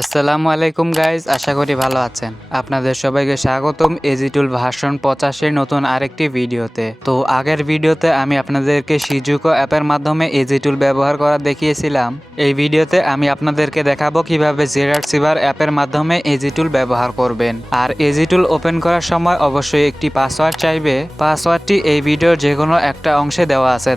আসসালামু আলাইকুম গাইজ আশা করি ভালো আছেন। আপনাদের সবাইকে স্বাগতম এজিটুল ভার্সন পঁচাশির নতুন আরেকটি ভিডিওতে। তো আগের ভিডিওতে আমি আপনাদেরকে সিজুকো অ্যাপের মাধ্যমে এজিটুল ব্যবহার করা দেখিয়েছিলাম। এই ভিডিওতে আমি আপনাদেরকে দেখাবো কীভাবে জেরার সিভার অ্যাপের মাধ্যমে এজিটুল ব্যবহার করবেন। আর এজিটুল ওপেন করার সময় অবশ্যই একটি পাসওয়ার্ড চাইবে। পাসওয়ার্ডটি এই ভিডিওর যে কোনো একটা অংশে দেওয়া আছে,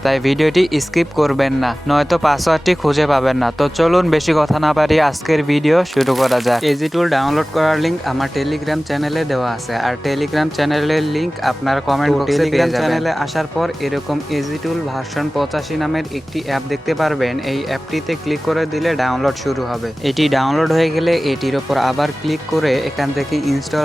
তাই ভিডিওটি স্কিপ করবেন না, নয়তো পাসওয়ার্ডটি খুঁজে পাবেন না। তো চলুন বেশি কথা না পারি আজকের ভিডিও শুরু করা যাক। এজি টুল ডাউনলোড করার লিংক আমার টেলিগ্রাম চ্যানেলে দেওয়া আছে। আর টেলিগ্রাম চ্যানেলের লিংক আপনার কমেন্ট বক্সে টেলিগ্রাম চ্যানেলে আসার পর এরকম এজি টুল ভার্সন পঁচাশি নামের একটি অ্যাপ দেখতে পারবেন। এই অ্যাপটিতে ক্লিক করে দিলে ডাউনলোড শুরু হবে। এটি ডাউনলোড হয়ে গেলে এটির ওপর আবার ক্লিক করে এখান থেকে ইনস্টল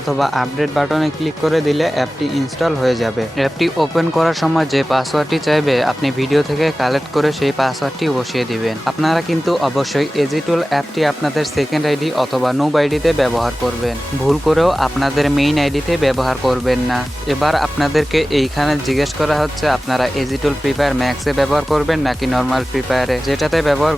অথবা আপডেট বাটনে ক্লিক করে দিলে অ্যাপটি ইনস্টল হয়ে যাবে। অ্যাপটি ওপেন করার সময় যে পাসওয়ার্ডটি চাইবে আপনি ভিডিও থেকে কালেক্ট করে সেই পাসওয়ার্ডটি বসিয়ে দিবেন। আপনারা কিন্তু অবশ্যই এজিটুল অ্যাপটি আপনাদের সেকেন্ড আইডি অথবা নুব আইডিতে ব্যবহার করবেন। ভুল করেও আপনাদের মেইন আইডিতে ব্যবহার করবেন না। এবার আপনাদেরকে এইখানে জিজ্ঞেস করা হচ্ছে, আপনারা এজিটুল ফ্রি ফায়ার ম্যাক্সে ব্যবহার করবেন নাকি নর্মাল ফ্রি ফায়ারে যেটাতে ব্যবহার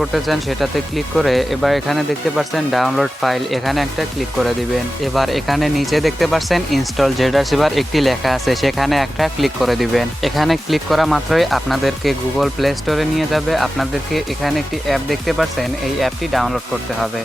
করতে চান সেটাতে ক্লিক করে এবার এখানে দেখতে পাচ্ছেন ডাউনলোড ফাইল এখানে একটা ক্লিক করে দিবেন। এবার এখানে নিচে দেখতে পাচ্ছেন ইনস্টল জেডার সিভার একটি লেখা আছে, সেখানে একটা ক্লিক করে দিবেন। এখানে ক্লিক করা মাত্রই আপনাদেরকে গুগল প্লে স্টোরে নিয়ে যাবে। আপনাদেরকে এখানে একটি অ্যাপ দেখতে পাচ্ছেন এই অ্যাপটি ডাউনলোড করতে হবে।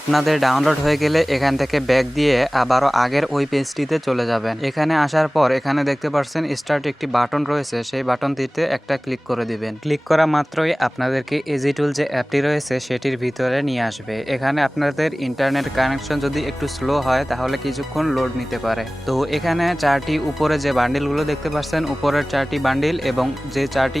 আপনাদের ডাউনলোড হয়ে গেলে এখান থেকে ব্যাক দিয়ে আবারও আগের ওই পেজটিতে চলে যাবেন। এখানে আসার পর এখানে দেখতে পাচ্ছেন স্টার্ট একটি বাটন রয়েছে, সেই বাটনটিতে একটা ক্লিক করে দিবেন। ক্লিক করা মাত্রই আপনাদেরকে এজিটুল যে অ্যাপটি রয়েছে, সেটির ভিতরে নিয়ে আসবে। এখানে আপনাদের ইন্টারনেট কানেকশন যদি একটু স্লো হয়, তাহলে কিছুক্ষণ লোড নিতে পারে। তো এখানে চারটি উপরে যে বান্ডিলগুলো দেখতে পাচ্ছেন উপরের চারটি বান্ডিল এবং যে চারটি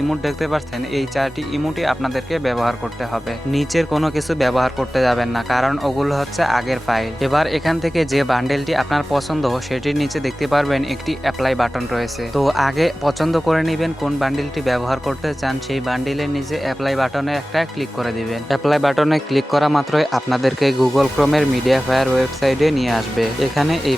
ইমোট দেখতে পাচ্ছেন এই চারটি ইমোটই আপনাদেরকে ব্যবহার করতে হবে। নিচের কোনো কিছু ব্যবহার করতে যাবেন না, কারণ ওগুলো হচ্ছে আগের ফাইল। এবার এখান থেকে যে বান্ডেলটি আপনার পছন্দ, সেটির নিচে দেখতে পারবেন একটি অ্যাপ্লাই বাটন রয়েছে। তো আগে পছন্দ করে নেবেন কোন বান্ডেলটি ব্যবহার করতে চান, সেই বান্ডেলের নিচে অ্যাপ্লাই বাটনে একটা ক্লিক করে দিবেন। অ্যাপ্লাই বাটনে ক্লিক করা মাত্রই আপনাদেরকে গুগল ক্রোমের মিডিয়া ফায়ার ওয়েবসাইটে নিয়ে আসবে। এখানে এই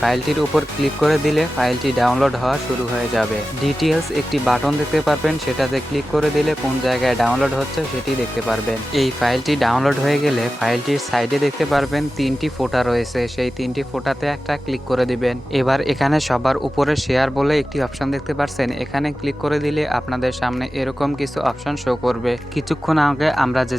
ফাইলটির উপর ক্লিক করে দিলে ফাইলটি ডাউনলোড হওয়া শুরু হয়ে যাবে। ডিটেলস একটি বাটন দেখতে পারবেন, সেটাতে ক্লিক করে দিলে কোন জায়গায় ডাউনলোড হচ্ছে সেটি দেখতে পারবেন। এই ফাইলটি ডাউনলোড হয়ে গেলে ফাইলটির সাইডে দেখতে পারবেন তিনটি ফোটা রয়েছে। সেই তিনটি ফোটাতে একটা ক্লিক করে দিবেন। এবার এখানে সবার উপরে শেয়ার বলে একটি অপশন দেখতে পাচ্ছেন এখানে ক্লিক করে দিলে আপনাদের সামনে এরকম কিছু অপশন শো করবে। কিছুক্ষণ আগে আমরা যে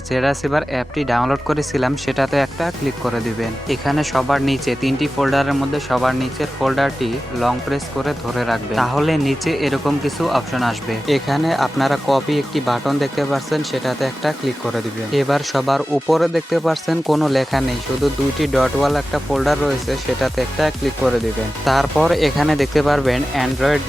জেরাসিভার অ্যাপটি ডাউনলোড করেছিলাম, সেটাতে একটা ক্লিক করে দিবেন। এখানে সবার নিচে, তিনটি ফোল্ডারের মধ্যে সবার নিচের ফোল্ডারটি লং প্রেস করে ধরে রাখবেন। তাহলে নিচে এরকম কিছু অপশন আসবে। এখানে আপনারা কপি একটি বাটন দেখতে পাচ্ছেন সেটাতে একটা ক্লিক করে দিবেন। এবার সবার উপরে দেখতে পাচ্ছেন কোনো লেখা নেই। শুধু দুইটি ডটওয়াল একটা ফোল্ডার রয়েছে, সেটাতে একটা ক্লিক করে দিবেন। তারপর এখানে দেখতে পারবেন অ্যান্ড্রয়েড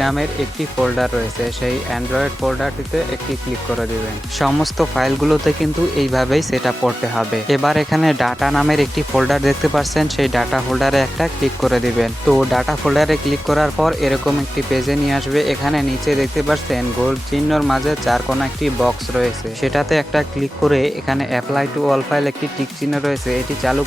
নামের একটি ফোল্ডার রয়েছে, সেই অ্যান্ড্রয়েড ফোল্ডারটিতে একটি ক্লিক করে দিবেন। সমস্ত ফাইলগুলোতে কিন্তু এইভাবেই সেট করতে হবে। এবার এখানে ডাটা নামের একটি ফোল্ডার দেখতে পাচ্ছেন সেই ডাটা ফোল্ডারে একটা ক্লিক করে দিবেন। তো ডাটা ফোল্ডারে ক্লিক করার পর এরকম একটি পেজে নিয়ে আসবে, এখানে নিচে দেখতে পাচ্ছেন গোল চিহ্নর মাঝে চার কোনা একটি বক্স রয়েছে। সেটাতে একটা ক্লিক করে এখানে অ্যাপ্লাই টু অল ফাইল একটি টিক চিহ্ন রয়েছে, এটি চালু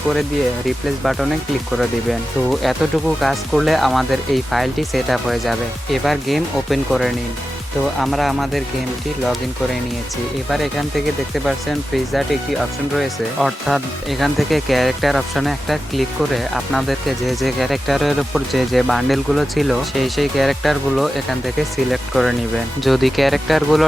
করে দিয়ে রিপ্লেস বাটনে ক্লিক করে দিবেন। তো এতটুকু কাজ করলে আমাদের এই ফাইলটি সেট হয়ে যাবে। এবার গেম ওপেন করে নিন। তো আমরা আমাদের গেমটি লগ ইন করে নিয়েছি। এবার এখান থেকে দেখতে পাচ্ছেন প্রিজার্ট একটি অপশন রয়েছে। অর্থাৎ এখান থেকে ক্যারেক্টার অপশনে একটা ক্লিক করে আপনাদেরকে যে যে ক্যারেক্টারের উপর যে যে বান্ডেলগুলো ছিল, সেই সেই ক্যারেক্টারগুলো এখান থেকে সিলেক্ট করে নেবেন। যদি ক্যারেক্টারগুলো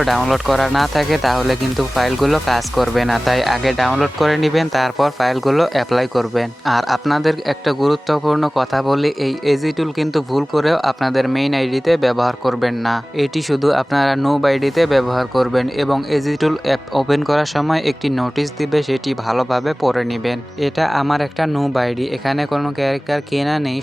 ডাউনলোড করা না থাকে, তাহলে কিন্তু ফাইলগুলো কাজ করবে না। তাই আগে ডাউনলোড করে নেবেন, তারপর ফাইলগুলো অ্যাপ্লাই করবেন। আর আপনাদের একটা গুরুত্বপূর্ণ কথা বলি, এই এজি টুল কিন্তু ভুল করেও আপনাদের মেইন আইডিতে ব্যবহার করবেন না। এটি শুধু আপনারা নো বাইডিতে ব্যবহার করবেন এবং এজি টুল অ্যাপ ওপেন করার সময় একটি নোটিশ দিবে, সেটি ভালোভাবে পড়ে নেবেন। এটা আমার একটা নো বাইডি এখানে কোনো ক্যারেক্টার কেনা নেই,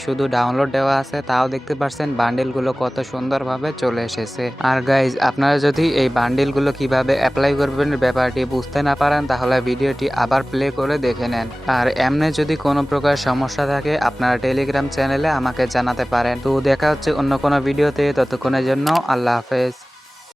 শুধু ডাউনলোড দেওয়া আছে, তাও দেখতে পাচ্ছেন বান্ডেলগুলো কত সুন্দরভাবে চলে এসেছে। আর গাইজ আপনারা যদি এই বান্ডেলগুলো কীভাবে অ্যাপ্লাই করবেন ব্যাপারটি বুঝতে না পারেন, তাহলে ভিডিওটি আবার প্লে করে দেখে নেন। আর এমনি যদি কোনো প্রকার সমস্যা থাকে, আপনারা টেলিগ্রাম চ্যানেলে আমাকে জানাতে পারেন। তো দেখা হচ্ছে অন্য কোনো ভিডিওতে, ততক্ষণের জন্য আল্লাহ হাফেজ।